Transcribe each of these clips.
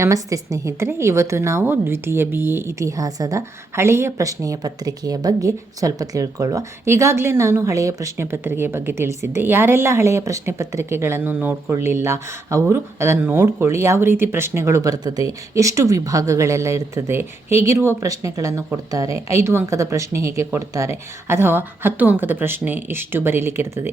ನಮಸ್ತೆ ಸ್ನೇಹಿತರೆ, ಇವತ್ತು ನಾವು ದ್ವಿತೀಯ ಬಿ ಎ ಇತಿಹಾಸದ ಹಳೆಯ ಪ್ರಶ್ನೆಯ ಪತ್ರಿಕೆಯ ಬಗ್ಗೆ ಸ್ವಲ್ಪ ತಿಳ್ಕೊಳ್ಳುವ. ಈಗಾಗಲೇ ನಾನು ಹಳೆಯ ಪ್ರಶ್ನೆ ಪತ್ರಿಕೆಯ ಬಗ್ಗೆ ತಿಳಿಸಿದ್ದೆ. ಯಾರೆಲ್ಲ ಹಳೆಯ ಪ್ರಶ್ನೆ ಪತ್ರಿಕೆಗಳನ್ನು ನೋಡಿಕೊಳ್ಳಿಲ್ಲ? ಅವರು ಅದನ್ನು ನೋಡಿಕೊಳ್ಳಿ, ಯಾವ ರೀತಿ ಪ್ರಶ್ನೆಗಳು ಬರ್ತದೆ, ಎಷ್ಟು ವಿಭಾಗಗಳೆಲ್ಲ ಇರ್ತದೆ, ಹೇಗಿರುವ ಪ್ರಶ್ನೆಗಳನ್ನು ಕೊಡ್ತಾರೆ, ಐದು ಅಂಕದ ಪ್ರಶ್ನೆ ಹೇಗೆ ಕೊಡ್ತಾರೆ, ಅಥವಾ ಹತ್ತು ಅಂಕದ ಪ್ರಶ್ನೆ ಎಷ್ಟು ಬರೀಲಿಕ್ಕೆ ಇರ್ತದೆ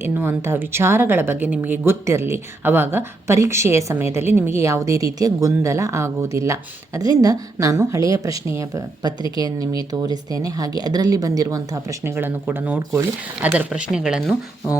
ಎನ್ನುವಂತಹ ವಿಚಾರಗಳ ಬಗ್ಗೆ ನಿಮಗೆ ಗೊತ್ತಿರಲಿ. ಆವಾಗ ಪರೀಕ್ಷೆಯ ಸಮಯದಲ್ಲಿ ನಿಮಗೆ ಯಾವುದೇ ರೀತಿಯ ಗೊಂದಲ ಆಗುವುದಿಲ್ಲ. ಅದರಿಂದ ನಾನು ಹಳೆಯ ಪ್ರಶ್ನೆಯ ಪತ್ರಿಕೆಯನ್ನು ನಿಮಗೆ ತೋರಿಸ್ತೇನೆ. ಹಾಗೆ ಅದರಲ್ಲಿ ಬಂದಿರುವಂತಹ ಪ್ರಶ್ನೆಗಳನ್ನು ಕೂಡ ನೋಡ್ಕೊಳ್ಳಿ. ಅದರ ಪ್ರಶ್ನೆಗಳನ್ನು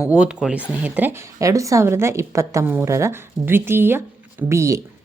ಓದ್ಕೊಳ್ಳಿ ಸ್ನೇಹಿತರೆ. ಎರಡು ಸಾವಿರದ ಇಪ್ಪತ್ತ ಮೂರರ ದ್ವಿತೀಯ B A.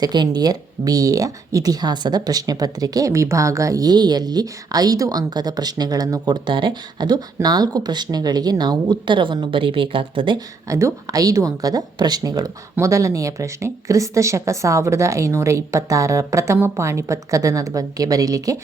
Second year B ಎಯ ಇತಿಹಾಸದ ಪ್ರಶ್ನೆ ಪತ್ರಿಕೆ, ವಿಭಾಗ ಎಯಲ್ಲಿ ಐದು ಅಂಕದ ಪ್ರಶ್ನೆಗಳನ್ನು ಕೊಡ್ತಾರೆ. ಅದು ನಾಲ್ಕು ಪ್ರಶ್ನೆಗಳಿಗೆ ನಾವು ಉತ್ತರವನ್ನು ಬರೀಬೇಕಾಗ್ತದೆ. ಅದು ಐದು ಅಂಕದ ಪ್ರಶ್ನೆಗಳು. ಮೊದಲನೆಯ ಪ್ರಶ್ನೆ ಕ್ರಿಸ್ತ ಶಕ ಸಾವಿರದ ಐನೂರ ಇಪ್ಪತ್ತಾರರ ಪ್ರಥಮ ಪಾಣಿಪತ್ ಕದನದ ಬಗ್ಗೆ ಬರೀಲಿಕ್ಕೆ.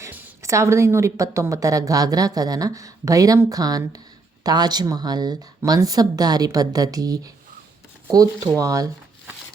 ಸಾವಿರದ ಐನೂರ ಇಪ್ಪತ್ತೊಂಬತ್ತರ ಘಾಗ್ರಾ ಕದನ ಭೈರಮ್ ಖಾನ್, ತಾಜ್ ಮಹಲ್, ಮನ್ಸಬ್ದಾರಿ ಪದ್ಧತಿ, ಕೋತ್ವಾಲ್,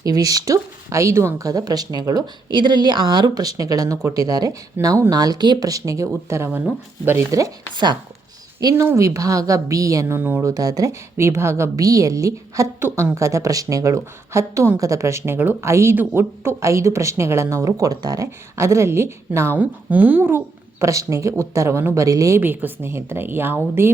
ಇವಿಷ್ಟು ಐದು ಅಂಕದ ಪ್ರಶ್ನೆಗಳು. ಇದರಲ್ಲಿ ಆರು ಪ್ರಶ್ನೆಗಳನ್ನು ಕೊಟ್ಟಿದ್ದಾರೆ. ನಾವು ನಾಲ್ಕೇ ಪ್ರಶ್ನೆಗೆ ಉತ್ತರವನ್ನು ಬರೆದರೆ ಸಾಕು. ಇನ್ನು ವಿಭಾಗ ಬಿ ಅನ್ನು ನೋಡುವುದಾದರೆ, ವಿಭಾಗ ಬಿಯಲ್ಲಿ ಹತ್ತು ಅಂಕದ ಪ್ರಶ್ನೆಗಳು. ಹತ್ತು ಅಂಕದ ಪ್ರಶ್ನೆಗಳು ಐದು ಒಟ್ಟು ಐದು ಪ್ರಶ್ನೆಗಳನ್ನು ಅವರು ಕೊಡ್ತಾರೆ. ಅದರಲ್ಲಿ ನಾವು ಮೂರು ಪ್ರಶ್ನೆಗೆ ಉತ್ತರವನ್ನು ಬರೀಲೇಬೇಕು, ಸ್ನೇಹಿತರೆ. ಯಾವುದೇ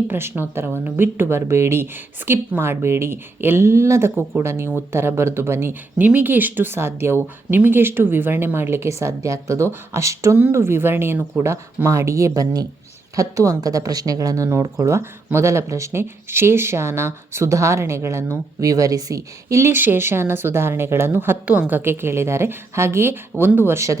ಪ್ರಶ್ನೋತ್ತರವನ್ನು ಬಿಟ್ಟು ಬರಬೇಡಿ, ಸ್ಕಿಪ್ ಮಾಡಬೇಡಿ. ಎಲ್ಲದಕ್ಕೂ ಕೂಡ ನೀವು ಉತ್ತರ ಬರೆದು ಬನ್ನಿ. ನಿಮಗೆ ಎಷ್ಟು ಸಾಧ್ಯವೋ, ನಿಮಗೆ ಎಷ್ಟು ವಿವರಣೆ ಮಾಡಲಿಕ್ಕೆ ಸಾಧ್ಯ ಆಗ್ತದೋ ಅಷ್ಟೊಂದು ವಿವರಣೆಯನ್ನು ಕೂಡ ಮಾಡಿಯೇ ಬನ್ನಿ. ಹತ್ತು ಅಂಕದ ಪ್ರಶ್ನೆಗಳನ್ನು ನೋಡಿಕೊಳ್ಳುವ ಮೊದಲ ಪ್ರಶ್ನೆ, ಶೇಷಾನ ಸುಧಾರಣೆಗಳನ್ನು ವಿವರಿಸಿ. ಇಲ್ಲಿ ಶೇಷಾನ ಸುಧಾರಣೆಗಳನ್ನು ಹತ್ತು ಅಂಕಕ್ಕೆ ಕೇಳಿದ್ದಾರೆ. ಹಾಗೆಯೇ ಒಂದು ವರ್ಷದ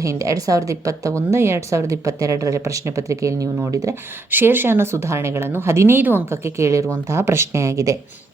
ಹಿಂದೆ, ಎರಡು ಸಾವಿರದ ಇಪ್ಪತ್ತ ಒಂದು, ಎರಡು ಸಾವಿರದ ಇಪ್ಪತ್ತೆರಡರಲ್ಲಿ ಪ್ರಶ್ನೆ ಪತ್ರಿಕೆಯಲ್ಲಿ ನೀವು ನೋಡಿದರೆ, ಶೇಷಾನ ಸುಧಾರಣೆಗಳನ್ನು ಹದಿನೈದು ಅಂಕಕ್ಕೆ ಕೇಳಿರುವಂತಹ ಪ್ರಶ್ನೆಯಾಗಿದೆ.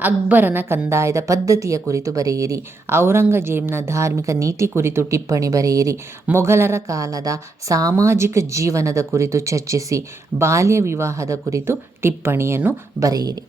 ಅಕ್ಬರನ ಕಂದಾಯದ ಪದ್ಧತಿಯ ಕುರಿತು ಬರೆಯಿರಿ. ಔರಂಗಜೇಬ್ನ ಧಾರ್ಮಿಕ ನೀತಿ ಕುರಿತು ಟಿಪ್ಪಣಿ ಬರೆಯಿರಿ. ಮೊಘಲರ ಕಾಲದ ಸಾಮಾಜಿಕ ಜೀವನದ ಕುರಿತು ಚರ್ಚಿಸಿ. ಬಾಲ್ಯ ವಿವಾಹದ ಕುರಿತು ಟಿಪ್ಪಣಿಯನ್ನು ಬರೆಯಿರಿ.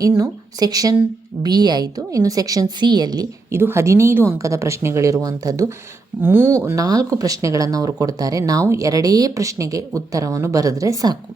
ಇನ್ನು ಸೆಕ್ಷನ್ ಬಿ ಆಯಿತು. ಇನ್ನು ಸೆಕ್ಷನ್ ಸಿಯಲ್ಲಿ ಇದು ಹದಿನೈದು ಅಂಕದ ಪ್ರಶ್ನೆಗಳಿರುವಂಥದ್ದು. ಮೂ, ನಾಲ್ಕು ಪ್ರಶ್ನೆಗಳನ್ನು ಅವರು ಕೊಡ್ತಾರೆ. ನಾವು ಎರಡೇ ಪ್ರಶ್ನೆಗೆ ಉತ್ತರವನ್ನು ಬರೆದ್ರೆ ಸಾಕು.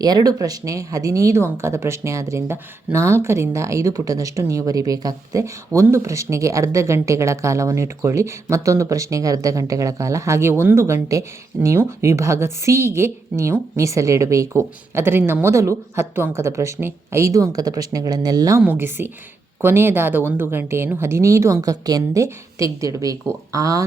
ಎರಡು ಪ್ರಶ್ನೆ, ಹದಿನೈದು ಅಂಕದ ಪ್ರಶ್ನೆ ಆದ್ದರಿಂದ ನಾಲ್ಕರಿಂದ ಐದು ಪುಟದಷ್ಟು ನೀವು ಬರಿಬೇಕಾಗ್ತದೆ. ಒಂದು ಪ್ರಶ್ನೆಗೆ ಅರ್ಧ ಗಂಟೆಗಳ ಕಾಲವನ್ನು ಇಟ್ಕೊಳ್ಳಿ, ಮತ್ತೊಂದು ಪ್ರಶ್ನೆಗೆ ಅರ್ಧ ಗಂಟೆಗಳ ಕಾಲ. ಹಾಗೆ ಒಂದು ಗಂಟೆ ನೀವು ವಿಭಾಗ ಸಿಗೆ ನೀವು ಮೀಸಲಿಡಬೇಕು. ಅದರಿಂದ ಮೊದಲು ಹತ್ತು ಅಂಕದ ಪ್ರಶ್ನೆ, ಐದು ಅಂಕದ ಪ್ರಶ್ನೆಗಳನ್ನೆಲ್ಲ ಮುಗಿಸಿ ಕೊನೆಯದಾದ ಒಂದು ಗಂಟೆಯನ್ನು ಹದಿನೈದು ಅಂಕಕ್ಕೆಂದೇ ತೆಗೆದಿಡಬೇಕು. ಆ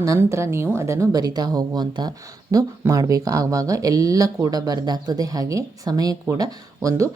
ನಂತರ ನೀವು ಅದನ್ನು ಬರಿತಾ ಹೋಗುವಂಥದ್ದು ಮಾಡಬೇಕು. ಆವಾಗ ಎಲ್ಲ ಕೂಡ ಬರೆದಾಗ್ತದೆ. ಹಾಗೆ ಸಮಯ ಕೂಡ ಒಂದು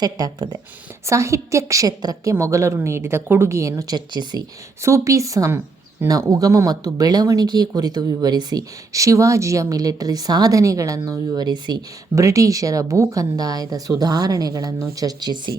ಸೆಟ್ ಆಗ್ತದೆ. ಸಾಹಿತ್ಯ ಕ್ಷೇತ್ರಕ್ಕೆ ಮೊಘಲರು ನೀಡಿದ ಕೊಡುಗೆಯನ್ನು ಚರ್ಚಿಸಿ. ಸೂಫಿಸಂ ನ ಉಗಮ ಮತ್ತು ಬೆಳವಣಿಗೆಯ ಕುರಿತು ವಿವರಿಸಿ. ಶಿವಾಜಿಯ ಮಿಲಿಟರಿ ಸಾಧನೆಗಳನ್ನು ವಿವರಿಸಿ. ಬ್ರಿಟಿಷರ ಭೂಕಂದಾಯದ ಸುಧಾರಣೆಗಳನ್ನು ಚರ್ಚಿಸಿ.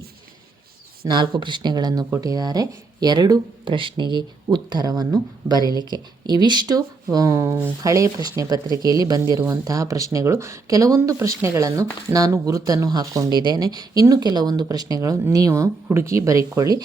ನಾಲ್ಕು ಪ್ರಶ್ನೆಗಳನ್ನು ಕೊಟ್ಟಿದ್ದಾರೆ. ಎರಡು ಪ್ರಶ್ನೆಗೆ ಉತ್ತರವನ್ನು ಬರೀಲಿಕ್ಕೆ. ಇವಿಷ್ಟು ಹಳೆಯ ಪ್ರಶ್ನೆ ಪತ್ರಿಕೆಯಲ್ಲಿ ಬಂದಿರುವಂತಹ ಪ್ರಶ್ನೆಗಳು. ಕೆಲವೊಂದು ಪ್ರಶ್ನೆಗಳನ್ನು ನಾನು ಗುರುತನ್ನು ಹಾಕ್ಕೊಂಡಿದ್ದೇನೆ ಇನ್ನು ಕೆಲವೊಂದು ಪ್ರಶ್ನೆಗಳು ನೀವು ಹುಡುಕಿ ಬರೀಕೊಳ್ಳಿ.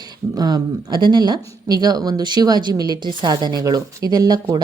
ಅದನ್ನೆಲ್ಲ ಈಗ ಒಂದು ಶಿವಾಜಿ ಮಿಲಿಟರಿ ಸಾಧನೆಗಳು, ಇದೆಲ್ಲ ಕೂಡ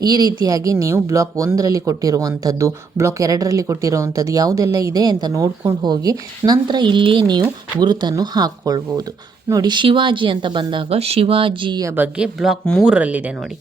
ಈ ರೀತಿಯಾಗಿ ನೀವು ಬ್ಲಾಕ್ ಒಂದರಲ್ಲಿ ಕೊಟ್ಟಿರುವಂಥದ್ದು ಬ್ಲಾಕ್ ಎರಡರಲ್ಲಿ ಕೊಟ್ಟಿರುವಂಥದ್ದು ಯಾವುದೆಲ್ಲ ಇದೆ ಅಂತ ನೋಡ್ಕೊಂಡು ಹೋಗಿ ನಂತರ ಇಲ್ಲಿಯೇ ನೀವು ಗುರುತನ್ನು ಹಾಕ್ಕೊಳ್ಬೋದು. ನೋಡಿ, ಶಿವಾಜಿ ಅಂತ ಬಂದಾಗ ಶಿವಾಜಿಯ ಬಗ್ಗೆ ಬ್ಲಾಕ್ ಮೂರರಲ್ಲಿದೆ ನೋಡಿ.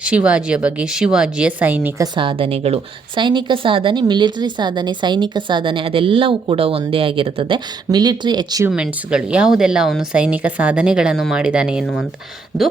ಶಿವಾಜಿಯ ಬಗ್ಗೆ ಶಿವಾಜಿಯ ಸೈನಿಕ ಸಾಧನೆಗಳು. ಸೈನಿಕ ಸಾಧನೆ ಮಿಲಿಟರಿ ಸಾಧನೆ, ಸೈನಿಕ ಸಾಧನೆ ಅದೆಲ್ಲವೂ ಕೂಡ ಒಂದೇ ಆಗಿರುತ್ತದೆ. ಮಿಲಿಟರಿ ಅಚೀವ್ಮೆಂಟ್ಸ್ಗಳು ಯಾವುದೆಲ್ಲ ಅವನು ಸೈನಿಕ ಸಾಧನೆಗಳನ್ನು ಮಾಡಿದ್ದಾನೆ ಎನ್ನುವಂಥದ್ದು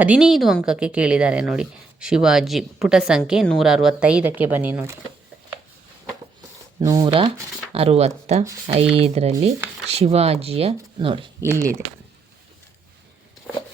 ಹದಿನೈದು ಅಂಕಕ್ಕೆ ಕೇಳಿದ್ದಾರೆ ನೋಡಿ. ಶಿವಾಜಿ. ಪುಟ ಸಂಖ್ಯೆ ನೂರ ಅರವತ್ತೈದಕ್ಕೆ ಬನ್ನಿ ನೋಡಿ. ನೂರ ಅರವತ್ತ ಐದರಲ್ಲಿ ಶಿವಾಜಿಯ ನೋಡಿ, ಇಲ್ಲಿದೆ.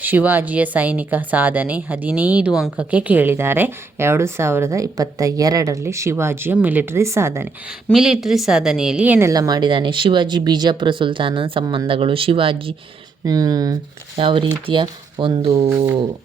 ಶಿವಾಜಿಯ ಸೈನಿಕ ಸಾಧನೆ ಹದಿನೈದು ಅಂಕಕ್ಕೆ ಕೇಳಿದ್ದಾರೆ. ಎರಡು ಸಾವಿರದ ಇಪ್ಪತ್ತ ಎರಡರಲ್ಲಿ ಶಿವಾಜಿಯ ಮಿಲಿಟರಿ ಸಾಧನೆ. ಮಿಲಿಟರಿ ಸಾಧನೆಯಲ್ಲಿ ಏನೆಲ್ಲ ಮಾಡಿದ್ದಾನೆ? ಶಿವಾಜಿ, ಬಿಜಾಪುರ ಸುಲ್ತಾನನ ಸಂಬಂಧಗಳು, ಶಿವಾಜಿ ಯಾವ ರೀತಿಯ ಒಂದು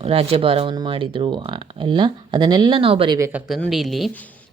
ರಾಜ್ಯಭಾರವನ್ನು ಮಾಡಿದರು ಎಲ್ಲ ಅದನ್ನೆಲ್ಲ ನಾವು ಬರಿಬೇಕಾಗ್ತದೆ. ನೋಡಿ ಇಲ್ಲಿ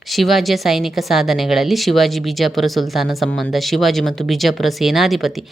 ಶಿವಾಜಿಯ ಸೈನಿಕ ಸಾಧನೆಗಳಲ್ಲಿ ಶಿವಾಜಿ ಬಿಜಾಪುರ ಸುಲ್ತಾನ ಸಂಬಂಧ, ಶಿವಾಜಿ ಮತ್ತು ಬಿಜಾಪುರ ಸೇನಾಧಿಪತಿ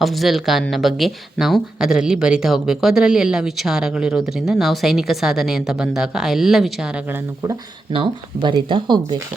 ಅಫ್ಜಲ್ ಖಾನ್ನ ಬಗ್ಗೆ ನಾವು ಅದರಲ್ಲಿ ಬರಿತಾ ಹೋಗಬೇಕು. ಅದರಲ್ಲಿ ಎಲ್ಲ ವಿಚಾರಗಳಿರೋದ್ರಿಂದ ನಾವು ಸೈನಿಕ ಸಾಧನೆ ಅಂತ ಬಂದಾಗ ಆ ಎಲ್ಲ ವಿಚಾರಗಳನ್ನು ಕೂಡ ನಾವು ಬರಿತಾ ಹೋಗಬೇಕು.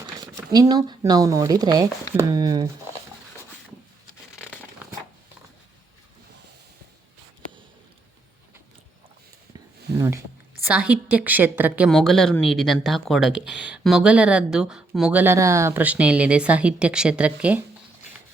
ಇನ್ನು ನಾವು ನೋಡಿದರೆ ನೋಡಿ. ಸಾಹಿತ್ಯ ಕ್ಷೇತ್ರಕ್ಕೆ ಮೊಘಲರು ನೀಡಿದಂತಹ ಕೊಡುಗೆ. ಮೊಘಲರದ್ದು, ಮೊಘಲರ ಪ್ರಶ್ನೆಯಲ್ಲಿದೆ. ಸಾಹಿತ್ಯ ಕ್ಷೇತ್ರಕ್ಕೆ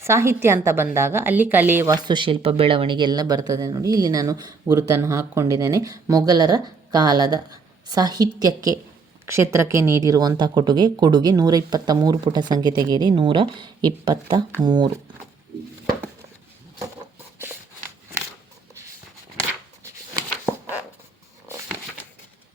ಸಾಹಿತ್ಯ ಅಂತ ಬಂದಾಗ ಅಲ್ಲಿ ಕಲೆ, ವಾಸ್ತುಶಿಲ್ಪ ಬೆಳವಣಿಗೆ ಎಲ್ಲ ಬರ್ತದೆ ನೋಡಿ. ಇಲ್ಲಿ ನಾನು ಗುರುತನ್ನು ಹಾಕ್ಕೊಂಡಿದ್ದೇನೆ. ಮೊಘಲರ ಕಾಲದ ಸಾಹಿತ್ಯಕ್ಕೆ, ಕ್ಷೇತ್ರಕ್ಕೆ ನೀಡಿರುವಂಥ ಕೊಡುಗೆ ಕೊಡುಗೆ ನೂರ ಇಪ್ಪತ್ತ ಮೂರು ಪುಟ ಸಂಖ್ಯೆ ತೆಗೆಯಿರಿ. ನೂರ ಇಪ್ಪತ್ತ ಮೂರು.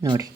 ನೋಡಿ.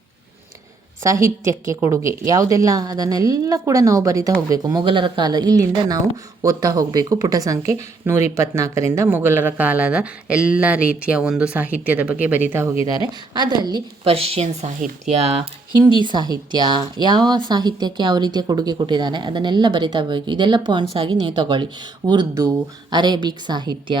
ಸಾಹಿತ್ಯಕ್ಕೆ ಕೊಡುಗೆ. ಯಾವುದೆಲ್ಲ? ಅದನ್ನೆಲ್ಲ ಕೂಡ ನಾವು ಬರಿತಾ ಹೋಗಬೇಕು. ಮೊಘಲರ ಕಾಲ. ಇಲ್ಲಿಂದ ನಾವು ಓದ್ತಾ ಹೋಗಬೇಕು. ಪುಟ ಸಂಖ್ಯೆ ನೂರ ಇಪ್ಪತ್ನಾಲ್ಕರಿಂದ ಮೊಘಲರ ಕಾಲದ ಎಲ್ಲ ರೀತಿಯ ಒಂದು ಸಾಹಿತ್ಯದ ಬಗ್ಗೆ ಬರಿತಾ ಹೋಗಿದ್ದಾರೆ. ಅದರಲ್ಲಿ ಪರ್ಷಿಯನ್ ಸಾಹಿತ್ಯ, ಹಿಂದಿ ಸಾಹಿತ್ಯ, ಯಾವ ಸಾಹಿತ್ಯಕ್ಕೆ ಯಾವ ರೀತಿಯ ಕೊಡುಗೆ ಕೊಟ್ಟಿದ್ದಾರೆ ಅದನ್ನೆಲ್ಲ ಬರಿತಾ ಹೋಗಬೇಕು. ಇದೆಲ್ಲ ಪಾಯಿಂಟ್ಸ್ ಆಗಿ ನೀವು ತಗೊಳ್ಳಿ. ಉರ್ದು, ಅರೇಬಿಕ್ ಸಾಹಿತ್ಯ,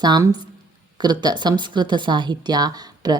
ಸಾಂಸ್ಕೃತ, ಸಂಸ್ಕೃತ ಸಾಹಿತ್ಯ, ಪ್ರ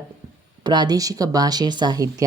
ಪ್ರಾದೇಶಿಕ ಭಾಷೆ ಸಾಹಿತ್ಯ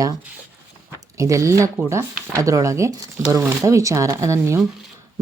ಇದೆಲ್ಲ ಕೂಡ ಅದರೊಳಗೆ ಬರುವಂಥ ವಿಚಾರ. ಅದನ್ನು ನೀವು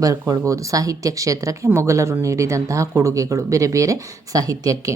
ಬರ್ಕೊಳ್ಬೋದು. ಸಾಹಿತ್ಯ ಕ್ಷೇತ್ರಕ್ಕೆ ಮೊಘಲರು ನೀಡಿದಂತಹ ಕೊಡುಗೆಗಳು. ಬೇರೆ ಬೇರೆ ಸಾಹಿತ್ಯಕ್ಕೆ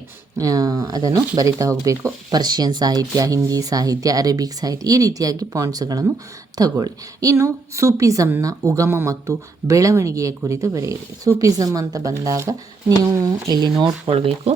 ಅದನ್ನು ಬರಿತಾ ಹೋಗಬೇಕು. ಪರ್ಷಿಯನ್ ಸಾಹಿತ್ಯ, ಹಿಂದಿ ಸಾಹಿತ್ಯ, ಅರೇಬಿಕ್ ಸಾಹಿತ್ಯ, ಈ ರೀತಿಯಾಗಿ ಪಾಯಿಂಟ್ಸ್ಗಳನ್ನು ತಗೊಳ್ಳಿ. ಇನ್ನು ಸೂಪಿಸಮ್ನ ಉಗಮ ಮತ್ತು ಬೆಳವಣಿಗೆಯ ಕುರಿತು ಬರೆಯಿರಿ. ಸೂಪಿಸಮ್ ಅಂತ ಬಂದಾಗ ನೀವು ಇಲ್ಲಿ ನೋಡ್ಕೊಳ್ಬೇಕು,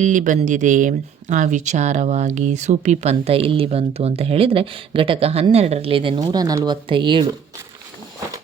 ಎಲ್ಲಿ ಬಂದಿದೆ ಆ ವಿಚಾರವಾಗಿ ಸೂಪಿ ಪಂಥ ಎಲ್ಲಿ ಬಂತು ಅಂತ ಹೇಳಿದರೆ, ಘಟಕ ಹನ್ನೆರಡರಲ್ಲಿದೆ, ನೂರ ನಲವತ್ತ ಏಳು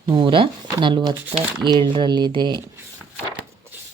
ನೂರ ನಲವತ್ತ ಏಳರಲ್ಲಿದೆ.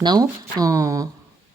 ನಾವು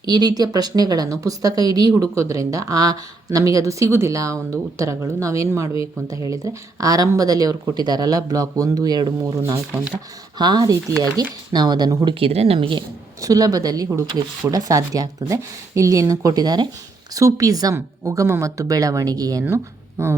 ಈ ರೀತಿಯ ಪ್ರಶ್ನೆಗಳನ್ನು ಪುಸ್ತಕ ಇಡೀ ಹುಡುಕೋದ್ರಿಂದ ಆ, ನಮಗೆ ಅದು ಸಿಗುವುದಿಲ್ಲ ಆ ಒಂದು ಉತ್ತರಗಳು. ನಾವೇನು ಮಾಡಬೇಕು ಅಂತ ಹೇಳಿದರೆ, ಆರಂಭದಲ್ಲಿ ಅವರು ಕೊಟ್ಟಿದ್ದಾರಲ್ಲ, ಬ್ಲಾಕ್ ಒಂದು, ಎರಡು, ಮೂರು, ನಾಲ್ಕು ಅಂತ, ಆ ರೀತಿಯಾಗಿ ನಾವು ಅದನ್ನು ಹುಡುಕಿದರೆ ನಮಗೆ ಸುಲಭದಲ್ಲಿ ಹುಡುಕಲಿಕ್ಕೆ ಕೂಡ ಸಾಧ್ಯ ಆಗ್ತದೆ. ಇಲ್ಲಿ ಏನು ಕೊಟ್ಟಿದ್ದಾರೆ? ಸೂಪಿಸಮ್ ಉಗಮ ಮತ್ತು ಬೆಳವಣಿಗೆಯನ್ನು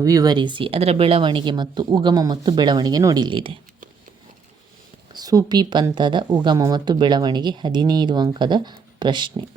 ವಿವರಿಸಿ. ಅದರ ಬೆಳವಣಿಗೆ ಮತ್ತು ಉಗಮ ಮತ್ತು ಬೆಳವಣಿಗೆ ನೋಡಿ ಸೂಪಿ ಪಂಥದ ಉಗಮ ಮತ್ತು ಬೆಳವಣಿಗೆ ಹದಿನೈದು ಅಂಕದ ಪ್ರಶ್ನೆ.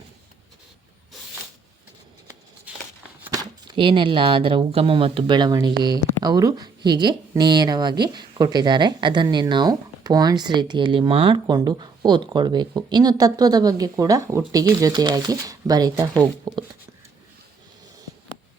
ಏನೆಲ್ಲ ಅದರ ಉಗಮ ಮತ್ತು ಬೆಳವಣಿಗೆ? ಅವರು ಹೀಗೆ ನೇರವಾಗಿ ಕೊಟ್ಟಿದ್ದಾರೆ. ಅದನ್ನೇ ನಾವು ಪಾಯಿಂಟ್ಸ್ ರೀತಿಯಲ್ಲಿ ಮಾಡಿಕೊಂಡು ಓದ್ಕೊಳ್ಬೇಕು. ಇನ್ನು ತತ್ವದ ಬಗ್ಗೆ ಕೂಡ ಒಟ್ಟಿಗೆ ಜೊತೆಯಾಗಿ ಬರಿತಾ ಹೋಗ್ಬೋದು.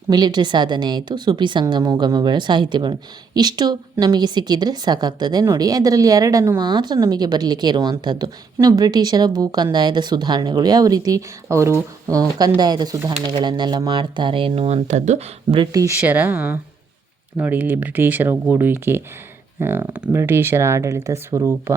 ಮಿಲಿಟ್ರಿ ಸಾಧನೆ ಆಯಿತು, ಸುಪಿ ಸಂಗಮ, ಉಗಮ ಸಾಹಿತ್ಯ ಇಷ್ಟು ನಮಗೆ ಸಿಕ್ಕಿದರೆ ಸಾಕಾಗ್ತದೆ ನೋಡಿ. ಅದರಲ್ಲಿ ಎರಡನ್ನು ಮಾತ್ರ ನಮಗೆ ಬರಲಿಕ್ಕೆ ಇರುವಂಥದ್ದು. ಇನ್ನು ಬ್ರಿಟಿಷರ ಭೂ ಕಂದಾಯದ ಸುಧಾರಣೆಗಳು ಯಾವ ರೀತಿ ಅವರು ಕಂದಾಯದ ಸುಧಾರಣೆಗಳನ್ನೆಲ್ಲ ಮಾಡ್ತಾರೆ ಎನ್ನುವಂಥದ್ದು ಬ್ರಿಟಿಷರ, ನೋಡಿ ಇಲ್ಲಿ ಬ್ರಿಟಿಷರ ಗೂಡುವಿಕೆ ಬ್ರಿಟಿಷರ ಆಡಳಿತ ಸ್ವರೂಪ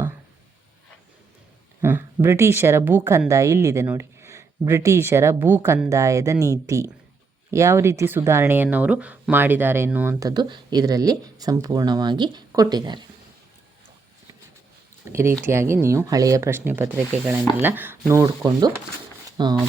ಬ್ರಿಟಿಷರ ಭೂ ಕಂದಾಯ ಇಲ್ಲಿದೆ ನೋಡಿ. ಬ್ರಿಟಿಷರ ಭೂ ಕಂದಾಯದ ನೀತಿ. ಯಾವ ರೀತಿ ಸುಧಾರಣೆಯನ್ನು ಅವರು ಮಾಡಿದ್ದಾರೆ ಎನ್ನುವಂಥದ್ದು ಇದರಲ್ಲಿ ಸಂಪೂರ್ಣವಾಗಿ ಕೊಟ್ಟಿದ್ದಾರೆ. ಈ ರೀತಿಯಾಗಿ ನೀವು ಹಳೆಯ ಪ್ರಶ್ನೆ ಪತ್ರಿಕೆಗಳನ್ನೆಲ್ಲ ನೋಡಿಕೊಂಡು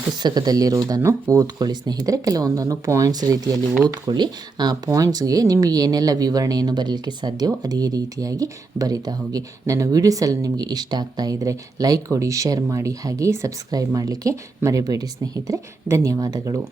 ಪುಸ್ತಕದಲ್ಲಿರುವುದನ್ನು ಓದ್ಕೊಳ್ಳಿ ಸ್ನೇಹಿತರೆ. ಕೆಲವೊಂದನ್ನು ಪಾಯಿಂಟ್ಸ್ ರೀತಿಯಲ್ಲಿ ಓದ್ಕೊಳ್ಳಿ. ಆ ಪಾಯಿಂಟ್ಸ್ಗೆ ನಿಮಗೆ ಏನೆಲ್ಲ ವಿವರಣೆಯನ್ನು ಬರಲಿಕ್ಕೆ ಸಾಧ್ಯವೋ ಅದೇ ರೀತಿಯಾಗಿ ಬರಿತಾ ಹೋಗಿ. ನನ್ನ ವೀಡಿಯೋಸಲ್ಲಿ ನಿಮಗೆ ಇಷ್ಟ ಆಗ್ತಾ ಇದ್ದರೆ ಲೈಕ್ ಕೊಡಿ ಶೇರ್ ಮಾಡಿ, ಹಾಗೆಯೇ ಸಬ್ಸ್ಕ್ರೈಬ್ ಮಾಡಲಿಕ್ಕೆ ಮರಿಬೇಡಿ ಸ್ನೇಹಿತರೆ. ಧನ್ಯವಾದಗಳು.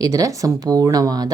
ಇದರ ಸಂಪೂರ್ಣವಾದ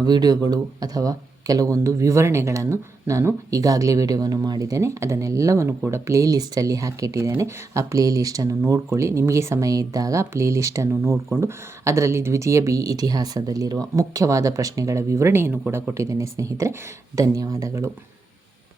ವಿಡಿಯೋಗಳು ಅಥವಾ ಕೆಲವೊಂದು ವಿವರಣೆಗಳನ್ನು ನಾನು ಈಗಾಗಲೇ ವಿಡಿಯೋವನ್ನು ಮಾಡಿದ್ದೇನೆ. ಅದನ್ನೆಲ್ಲವನ್ನು ಕೂಡ ಪ್ಲೇಲಿಸ್ಟಲ್ಲಿ ಹಾಕಿಟ್ಟಿದ್ದೇನೆ. ಆ ಪ್ಲೇಲಿಸ್ಟನ್ನು ನೋಡ್ಕೊಳ್ಳಿ. ನಿಮಗೆ ಸಮಯ ಇದ್ದಾಗ ಆ ಪ್ಲೇಲಿಸ್ಟನ್ನು ನೋಡಿಕೊಂಡು ಅದರಲ್ಲಿ ದ್ವಿತೀಯ ಬಿ ಇತಿಹಾಸದಲ್ಲಿರುವ ಮುಖ್ಯವಾದ ಪ್ರಶ್ನೆಗಳ ವಿವರಣೆಯನ್ನು ಕೂಡ ಕೊಟ್ಟಿದ್ದೇನೆ ಸ್ನೇಹಿತರೆ. ಧನ್ಯವಾದಗಳು.